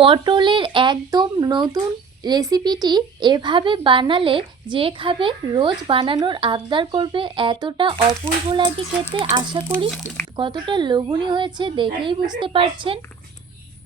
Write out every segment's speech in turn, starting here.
পটলের একদম নতুন রেসিপিটি এভাবে বানালে যে খাবে রোজ বানানোর আবদার করবে এতটা অপূর্ব লাগে খেতে, আশা করি কতটা লোভনীয় হয়েছে দেখেই বুঝতে পারছেন।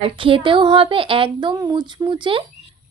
আর খেতেও হবে একদম মুচমুচে।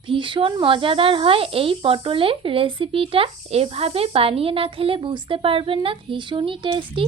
ভীষণ মজাদার হয় এই পটলের রেসিপিটা। এভাবে বানিয়ে না খেলে বুঝতে পারবেন না, ভীষণই টেস্টি।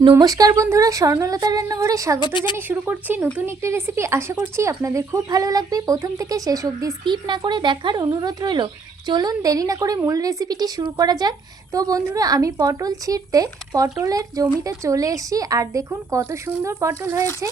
নমস্কার বন্ধুরা, স্বর্ণলতা রান্নাঘরে স্বাগত জানিয়ে শুরু করছি নতুন একটি রেসিপি আশা করছি আপনাদের খুব ভালো লাগবে। প্রথম থেকে শেষ অবধি স্কিপ না করে দেখার অনুরোধ রইল। চলুন দেরি না করে মূল রেসিপিটি শুরু করা যাক। তো বন্ধুরা, আমি পটল ছিঁড়তে পটলের জমিতে চলে এসেছি আর দেখুন কত সুন্দর পটল হয়েছে।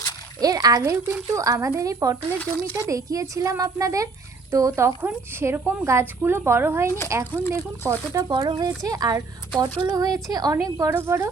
এর আগেও কিন্তু আমাদের এই পটলের জমিটা দেখিয়েছিলাম আপনাদের। তো তখন সেরকম গাছগুলো বড় হয়নি। এখন দেখুন কতটা বড় হয়েছে আর পটলও হয়েছে অনেক বড় বড়।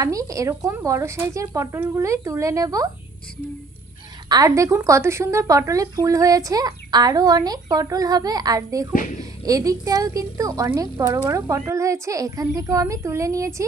আমি এরকম বড় সাইজের পটলগুলোই তুলে নেব। আর দেখুন কত সুন্দর পটলে ফুল হয়েছে আরও অনেক পটল হবে। আর দেখুন এদিকটাও কিন্তু অনেক বড় বড় পটল হয়েছে, এখান থেকেও আমি তুলে নিয়েছি।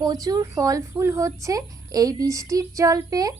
প্রচুর ফল ফুল হচ্ছে এই বৃষ্টির জল পেয়ে।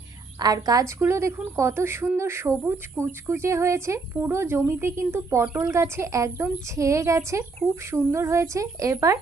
আর গাছগুলো দেখুন কত সুন্দর সবুজ কুচকুচে হয়েছে, পুরো জমিতে কিন্তু পটল গাছে একদম ছেয়ে গেছে, খুব সুন্দর হয়েছে। এবার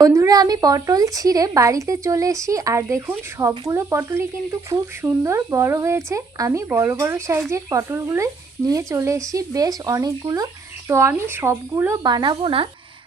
বন্ধুরা, আমি পটল ছিঁড়ে বাড়িতে চলে এসি আর দেখুন, সবগুলো পটলই কিন্তু খুব সুন্দর বড় হয়েছে। আমি বড় বড় সাইজের পটলগুলোই নিয়ে চলে এসি বেশ অনেকগুলো। তো আমি সবগুলো বানাবো না।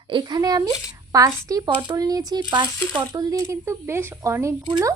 এখানে আমি পাঁচটি পটল নিয়েছি। পাঁচটি পটল দিয়ে কিন্তু বেশ অনেকগুলো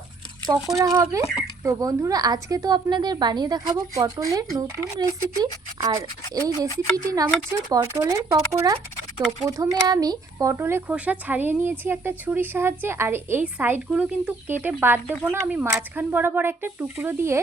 পকোড়া হবে। তো বন্ধুরা, আজকে তো আপনাদের বানিয়ে দেখাবো পটলের নতুন রেসিপি আর এই রেসিপিটির নাম হচ্ছে পটলের পকোড়া। তো প্রথমে আমি পটলের খোসা ছাড়িয়ে নিয়েছি একটা ছুরির সাহায্যে, আর এই সাইডগুলো কিন্তু কেটে বাদ দেবো না, আমি মাঝখান বরাবর একটা টুকরো দিয়ে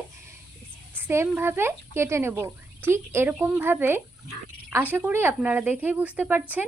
সেমভাবে কেটে নেব। ঠিক এরকমভাবে, আশা করি আপনারা দেখেই বুঝতে পারছেন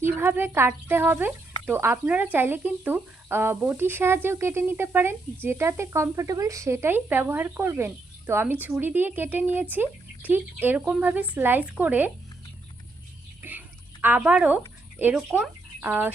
কীভাবে কাটতে হবে। তো আপনারা চাইলে কিন্তু বটির সাহায্যেও কেটে নিতে পারেন, যেটাতে কমফোর্টেবল সেটাই ব্যবহার করবেন। তো আমি ছুরি দিয়ে কেটে নিয়েছি, ঠিক এরকমভাবে স্লাইস করে আবারও এরকম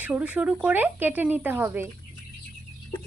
সরু সরু করে কেটে নিতে হবে।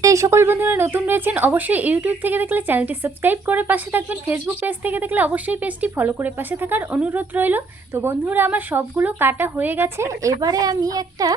এই সকল বন্ধুরা নতুন রয়েছেন, অবশ্যই ইউটিউব থেকে দেখলে চ্যানেলটি সাবস্ক্রাইব করে পাশে থাকবেন। ফেসবুক পেজ থেকে দেখলে অবশ্যই পেজটি ফলো করে পাশে থাকার অনুরোধ রইল। তো বন্ধুরা, আমার সবগুলো কাটা হয়ে গেছে। এবারে আমি একটা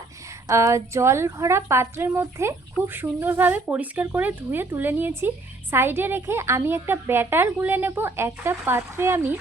জল ভরা পাত্রের মধ্যে খুব সুন্দরভাবে পরিষ্কার করে ধুয়ে তুলে নিয়েছি। সাইডে রেখে আমি একটা ব্যাটার গুলে নেব। একটা পাত্রে আমি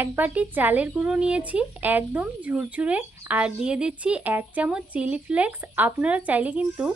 এক বাটি চালের গুঁড়ো নিয়েছি, একদম ঝুরঝুরে। আর দিয়ে দিচ্ছি এক চামচ চিলি ফ্লেক্স। আপনারা চাইলে কিন্তু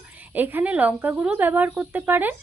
এখানে লঙ্কা গুঁড়ো ব্যবহার করতে পারেন।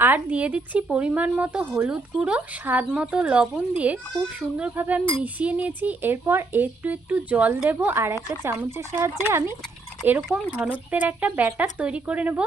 আর দিয়ে দিচ্ছি পরিমাণ মতো হলুদ গুঁড়ো, স্বাদ মতো লবণ দিয়ে খুব সুন্দরভাবে আমি মিশিয়ে নিয়েছি। এরপর একটু একটু জল দেব। আর একটা চামচের সাহায্যে আমি এরকম ঘনত্বের একটা ব্যাটার তৈরি করে নেব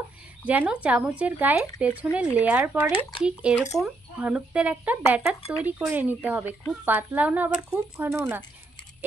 যেন চামচের গায়ে পেছনে লেয়ার পরে ঠিক এরকম ঘনত্বের একটা ব্যাটার তৈরি করে নিতে হবে। খুব পাতলাও না, আবার খুব ঘনও না।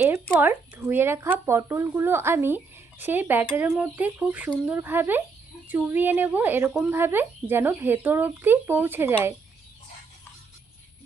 এরপর ধুয়ে রাখা পটলগুলো আমি সেই ব্যাটারের মধ্যে খুব সুন্দরভাবে চুবিয়ে নেব এরকমভাবে যেন ভেতর অবধি পৌঁছে যায়।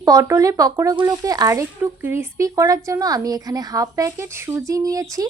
পটলের পকোড়াগুলোকে আরেকটু ক্রিস্পি করার জন্য আমি এখানে হাফ প্যাকেট সুজি নিয়েছি।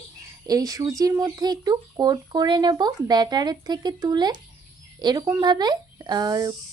এই সুজির মধ্যে একটু কোট করে নেব, ব্যাটারের থেকে তুলে। এরকমভাবে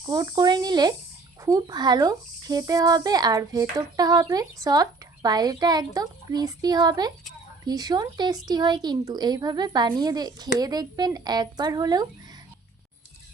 কোট করে নিলে খুব ভালো খেতে হবে আর ভেতরটা হবে সফট বাইরেটা একদম ক্রিস্পি হবে। ভীষণ টেস্টি হয় কিন্তু, এইভাবে বানিয়ে খেয়ে দেখবেন একবার হলেও।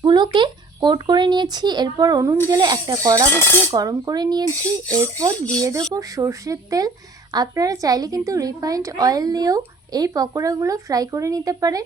গুলোকে কোট করে নিয়েছি, এরপর উনুন জেলে একটা কড়া বসিয়ে গরম করে নিয়েছি। এরপর দিয়ে দেবো সর্ষের তেল। আপনারা চাইলে কিন্তু রিফাইন্ড অয়েল দিয়েও এই পকোড়াগুলো ফ্রাই করে নিতে পারেন।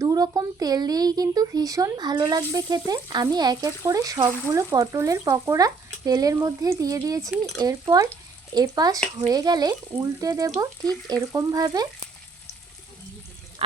দু রকম তেল দিয়েই কিন্তু ভীষণ ভালো লাগবে খেতে। আমি এক এক করে সবগুলো পটলের পকোড়া তেলের মধ্যে দিয়ে দিয়েছি। এরপর এপাশ হয়ে গেলে উল্টে দেব ঠিক এরকমভাবে।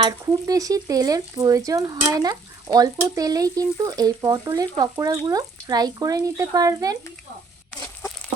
আর খুব বেশি তেলের প্রয়োজন হয় না। অল্প তেলেই কিন্তু এই পটলের পকোড়াগুলো ফ্রাই করে নিতে পারবেন।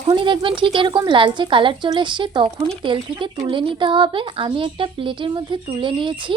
যখনই দেখবেন ঠিক এরকম লালচে কালার চলে এসছে, তখনই তেল থেকে তুলে নিতে হবে। আমি একটা প্লেটের মধ্যে তুলে নিয়েছি।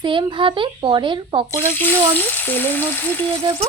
সেমভাবে পরের পকোড়াগুলো আমি তেলের মধ্যে দিয়ে দেব।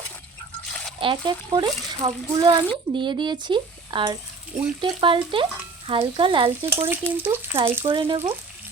এক এক করে সবগুলো আমি দিয়ে দিয়েছি আর উল্টে পাল্টে হালকা লালচে করে কিন্তু ফ্রাই করে নেব।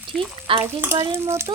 ঠিক আগের বারের মতো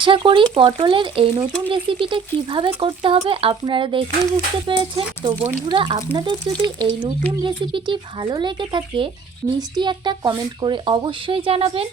আশা করি, পটলের এই নতুন রেসিপিটা কীভাবে করতে হবে আপনারা দেখেই বুঝতে পেরেছেন। তো বন্ধুরা, আপনাদের যদি এই নতুন রেসিপিটি ভালো লেগে থাকে, মিষ্টি একটা কমেন্ট করে অবশ্যই জানাবেন।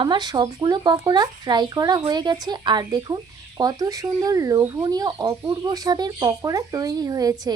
আমার সবগুলো পকোড়া ফ্রাই করা হয়ে গেছে, আর দেখুন কত সুন্দর লোভনীয় অপূর্ব স্বাদের পকোড়া তৈরি হয়েছে।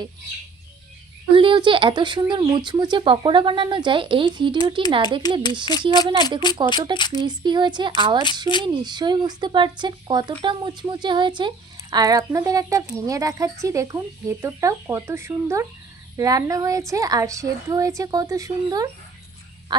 ফুল যে এত সুন্দর মুচমুচে পকোড়া বানানো যায়, এই ভিডিওটি না দেখলে বিশ্বাসই হবে না। দেখুন কতটা ক্রিস্পি হয়েছে, আওয়াজ শুনে নিশ্চয়ই বুঝতে পারছেন কতটা মুচমুচে হয়েছে। আর আপনাদের একটা ভেঙে দেখাচ্ছি, দেখুন ভেতরটাও কত সুন্দর রান্না হয়েছে আর সেদ্ধ হয়েছে কত সুন্দর।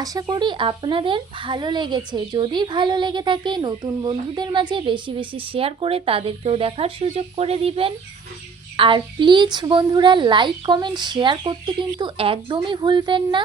আশা করি আপনাদের ভালো লেগেছে। যদি ভালো লেগে থাকে, নতুন বন্ধুদের মাঝে বেশি বেশি শেয়ার করে তাদেরকেও দেখার সুযোগ করে দিবেন। আর প্লিজ বন্ধুরা লাইক কমেন্ট শেয়ার করতে কিন্তু একদমই ভুলবেন না।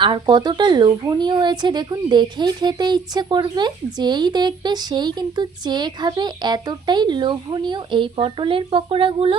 আর কতটা লোভনীয় হয়েছে, দেখুন, দেখেই খেতে ইচ্ছে করবে, যেই দেখবে সেই কিন্তু চেয়ে খাবে এতটাই লোভনীয় এই পটলের পকোড়াগুলো।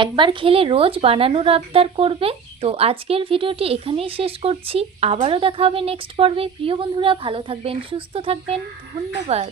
একবার খেলে রোজ বানানোর আবদার করবে। তো আজকের ভিডিওটি এখানেই শেষ করছি। আবারও দেখা হবে নেক্সট পর্বে। প্রিয় বন্ধুরা, ভালো থাকবেন, সুস্থ থাকবেন। ধন্যবাদ।